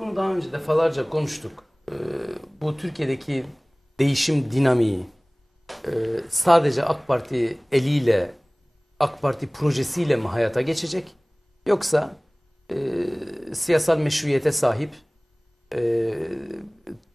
Biz bunu daha önce defalarca konuştuk. Ee, bu Türkiye'deki değişim dinamiği e, sadece AK Parti eliyle, AK Parti projesiyle mi hayata geçecek? Yoksa e, siyasal meşruiyete sahip e,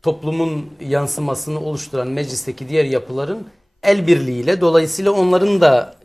toplumun yansımasını oluşturan meclisteki diğer yapıların el birliğiyle dolayısıyla onların da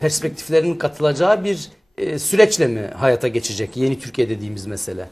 perspektiflerinin katılacağı bir süreçle mi hayata geçecek yeni Türkiye dediğimiz mesele?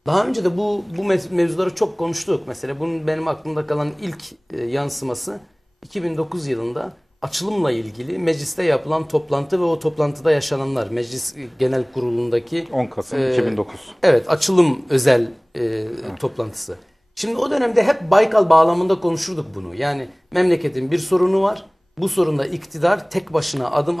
Daha önce de bu bu mevzuları çok konuştuk. Mesela bunun benim aklımda kalan ilk e, yansıması 2009 yılında açılımla ilgili mecliste yapılan toplantı ve o toplantıda yaşananlar. Meclis Genel Kurulu'ndaki 10 Kasım e, 2009. Evet, açılım özel e, toplantısı. Şimdi o dönemde hep Baykal bağlamında konuşurduk bunu. Yani memleketin bir sorunu var. Bu sorunda iktidar tek başına adım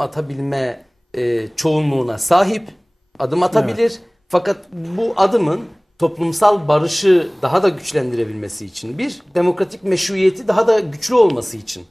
atabilme e, çoğunluğuna sahip. Adım atabilir. Evet. Fakat bu adımın toplumsal barışı daha da güçlendirebilmesi için bir, demokratik meşruiyeti daha da güçlü olması için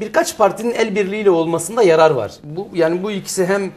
birkaç partinin el birliğiyle olmasında yarar var. Bu yani bu ikisi hem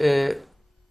e,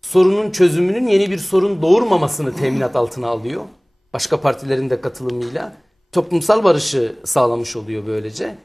sorunun çözümünün yeni bir sorun doğurmamasını teminat altına alıyor. Başka partilerin de katılımıyla toplumsal barışı sağlamış oluyor böylece.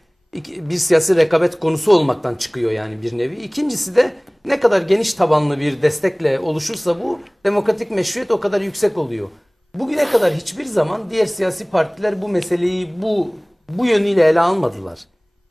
Bir siyasi rekabet konusu olmaktan çıkıyor yani bir nevi. İkincisi de ne kadar geniş tabanlı bir destekle oluşursa bu demokratik meşruiyet o kadar yüksek oluyor. Bugüne kadar hiçbir zaman diğer siyasi partiler bu meseleyi bu bu yönüyle ele almadılar.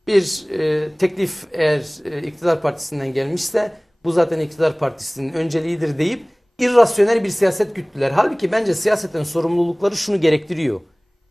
Bir e, teklif eğer e, iktidar partisinden gelmişse bu zaten iktidar partisinin önceliğidir deyip irrasyonel bir siyaset güttüler. Halbuki bence siyasetin sorumlulukları şunu gerektiriyor.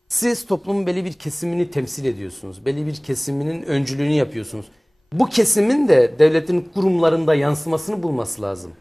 Siz toplumun belli bir kesimini temsil ediyorsunuz. Belli bir kesiminin öncülüğünü yapıyorsunuz. Bu kesimin de devletin kurumlarında yansımasını bulması lazım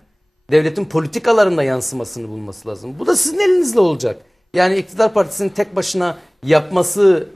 devletin politikalarında yansımasını bulması lazım. Bu da sizin elinizde olacak. Yani iktidar partisinin tek başına yapması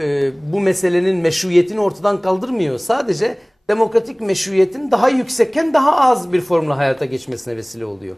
e, bu meselenin meşruiyetini ortadan kaldırmıyor. Sadece demokratik meşruiyetin daha yüksekken daha az bir formla hayata geçmesine vesile oluyor.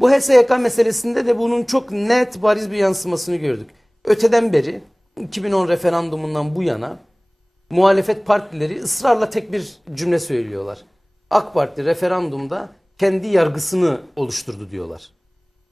Bu HSYK meselesinde de bunun çok net bariz bir yansımasını gördük. Öteden beri 2010 referandumundan bu yana muhalefet partileri ısrarla tek bir cümle söylüyorlar. AK Parti referandumda kendi yargısını oluşturdu diyorlar.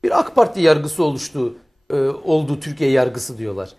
Bir AK Parti yargısı oluştu, e, oldu Türkiye yargısı diyorlar.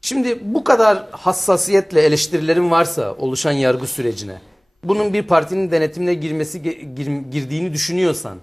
Şimdi bu kadar hassasiyetle eleştirilerin varsa oluşan yargı sürecine, bunun bir partinin denetimine girmesi gir, girdiğini düşünüyorsan,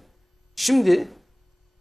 şimdi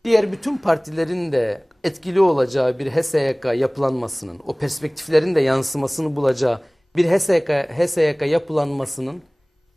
diğer bütün partilerin de etkili olacağı bir HSYK yapılanmasının, o perspektiflerin de yansımasını bulacağı bir HSYK, HSYK yapılanmasının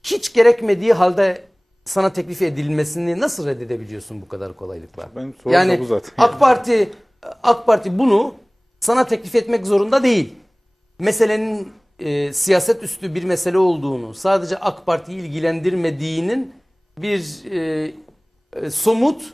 hiç gerekmediği halde sana teklif edilmesini nasıl reddedebiliyorsun bu kadar kolaylıkla? Ben yani bu zaten. AK Parti AK Parti bunu sana teklif etmek zorunda değil. Meselenin e, siyaset üstü bir mesele olduğunu, sadece AK Parti'yi ilgilendirmediğinin bir e, e, somut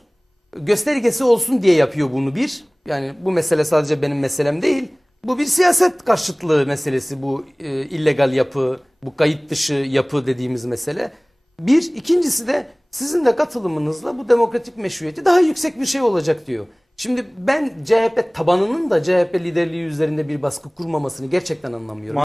göstergesi olsun diye yapıyor bunu bir. Yani bu mesele sadece benim meselem değil. Bu bir siyaset karşıtlığı meselesi bu e, illegal yapı, bu kayıt dışı yapı dediğimiz mesele. Bir, ikincisi de sizin de katılımınızla bu demokratik meşruiyeti daha yüksek bir şey olacak diyor. Şimdi ben CHP tabanının da CHP liderliği üzerinde bir baskı kurmamasını gerçekten anlamıyorum.